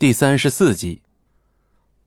第三十四集，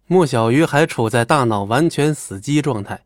莫小鱼还处在大脑完全死机状态，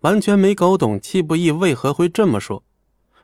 完全没搞懂戚不义为何会这么说。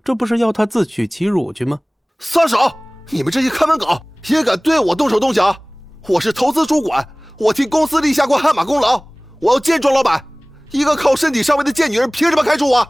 这不是要他自取其辱去吗？撒手！你们这些看门狗也敢对我动手动脚！我是投资主管，我替公司立下过汗马功劳，我要见庄老板。一个靠身体上位的贱女人，凭什么开除我？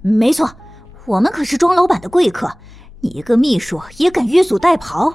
没错，我们可是庄老板的贵客，你一个秘书也敢越俎代庖？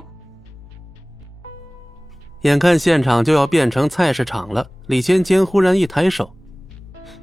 眼看现场就要变成菜市场了，李芊芊忽然一抬手：“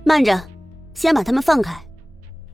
慢着，先把他们放开。”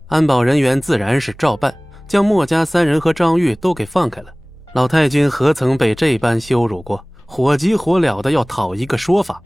安保人员自然是照办，将莫家三人和张玉都给放开了。老太君何曾被这般羞辱过？火急火燎的要讨一个说法。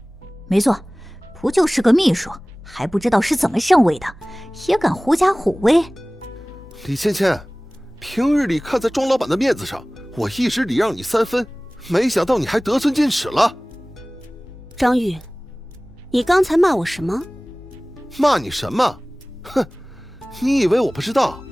没错，不就是个秘书，还不知道是怎么上位的，也敢狐假虎威？李芊芊，平日里看在庄老板的面子上，我一直礼让你三分。没想到你还得寸进尺了，张玉，你刚才骂我什么？骂你什么？哼，你以为我不知道？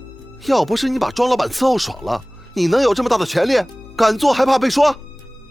要不是你把庄老板伺候爽了，你能有这么大的权利？敢做还怕被说？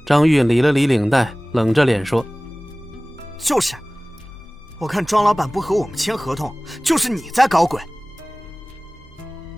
张玉理了理领带，冷着脸说：“就是，我看庄老板不和我们签合同，就是你在搞鬼。”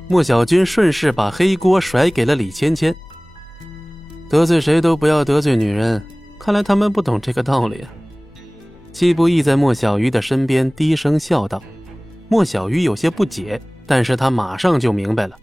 莫小军顺势把黑锅甩给了李芊芊。得罪谁都不要得罪女人，看来他们不懂这个道理啊。戚不义在莫小鱼的身边低声笑道：“莫小鱼有些不解，但是他马上就明白了。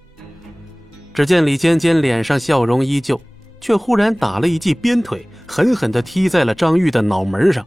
只见李尖尖脸上笑容依旧，却忽然打了一记鞭腿，狠狠地踢在了张玉的脑门上。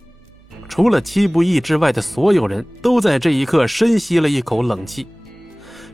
除了戚不义之外的所有人都在这一刻深吸了一口冷气。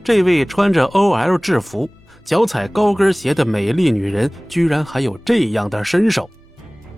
这位穿着 OL 制服。”脚踩高跟鞋的美丽女人，居然还有这样的身手！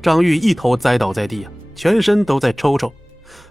张玉一头栽倒在地啊，全身都在抽抽，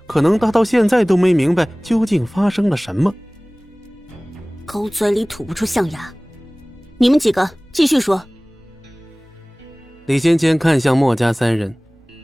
可能他到现在都没明白究竟发生了什么。狗嘴里吐不出象牙，你们几个继续说。李芊芊看向莫家三人，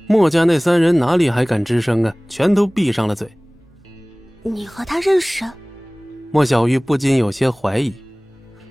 莫家那三人哪里还敢吱声啊？全都闭上了嘴。你和他认识？莫小玉不禁有些怀疑。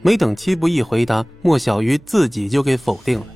没等戚不义回答，莫小鱼自己就给否定了。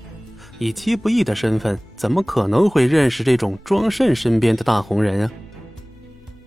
以戚不义的身份，怎么可能会认识这种庄慎身边的大红人啊？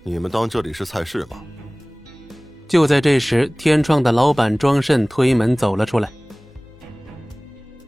你们当这里是菜市吗？就在这时，天创的老板庄慎推门走了出来。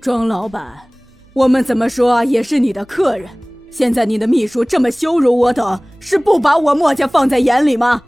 庄老板，我们怎么说也是你的客人，现在你的秘书这么羞辱我等，是不把我莫家放在眼里吗？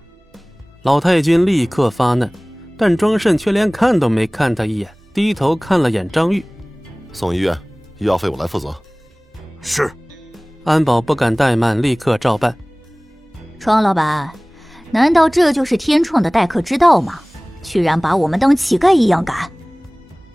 老太君立刻发难。但庄慎却连看都没看他一眼，低头看了眼张玉，送医院，医药费我来负责。是，安保不敢怠慢，立刻照办。庄老板，难道这就是天创的待客之道吗？居然把我们当乞丐一样赶！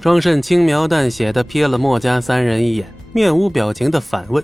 庄慎轻描淡写的瞥了墨家三人一眼，面无表情的反问：“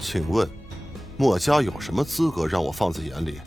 请问，墨家有什么资格让我放在眼里？”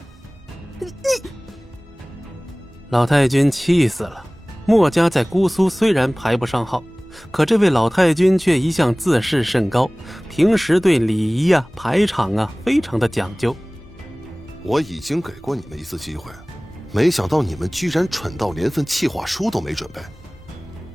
老太君气死了。墨家在姑苏虽然排不上号，可这位老太君却一向自视甚高，平时对礼仪啊、排场啊非常的讲究。我已经给过你们一次机会，没想到你们居然蠢到连份计划书都没准备。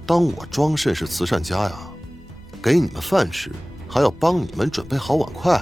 当我庄慎是慈善家呀，给你们饭吃，还要帮你们准备好碗筷。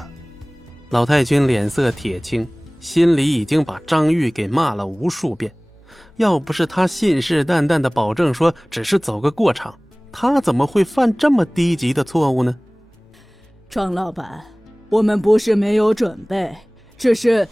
老太君脸色铁青，心里已经把张玉给骂了无数遍。要不是他信誓旦旦的保证说只是走个过场，他怎么会犯这么低级的错误呢？庄老板，我们不是没有准备，只是……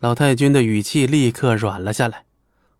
老太君的语气立刻软了下来，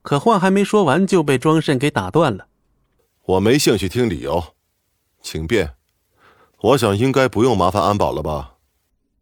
可话还没说完就被庄慎给打断了。我没兴趣听理由，请便。我想应该不用麻烦安保了吧？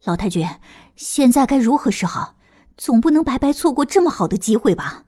老太君，现在该如何是好？总不能白白错过这么好的机会吧？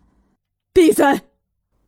闭嘴！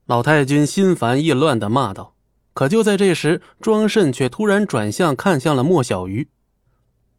老太君心烦意乱的骂道。可就在这时，庄慎却突然转向，看向了莫小鱼。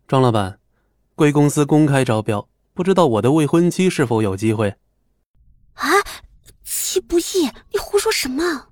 庄老板，贵公司公开招标，不知道我的未婚妻是否有机会？啊！戚不义，你胡说什么？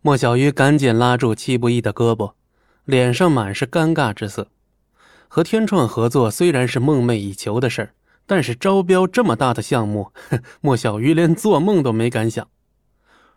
莫小鱼赶紧拉住戚不义的胳膊，脸上满是尴尬之色。和天创合作虽然是梦寐以求的事儿。但是招标这么大的项目，莫小鱼连做梦都没敢想。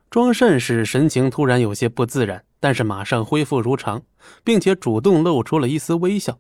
庄慎是神情突然有些不自然，但是马上恢复如常，并且主动露出了一丝微笑。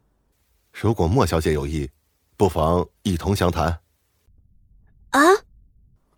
如果莫小姐有意，不妨一同详谈。啊！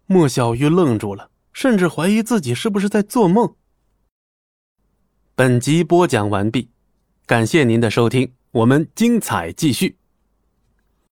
莫小鱼愣住了，甚至怀疑自己是不是在做梦。本集播讲完毕，感谢您的收听，我们精彩继续。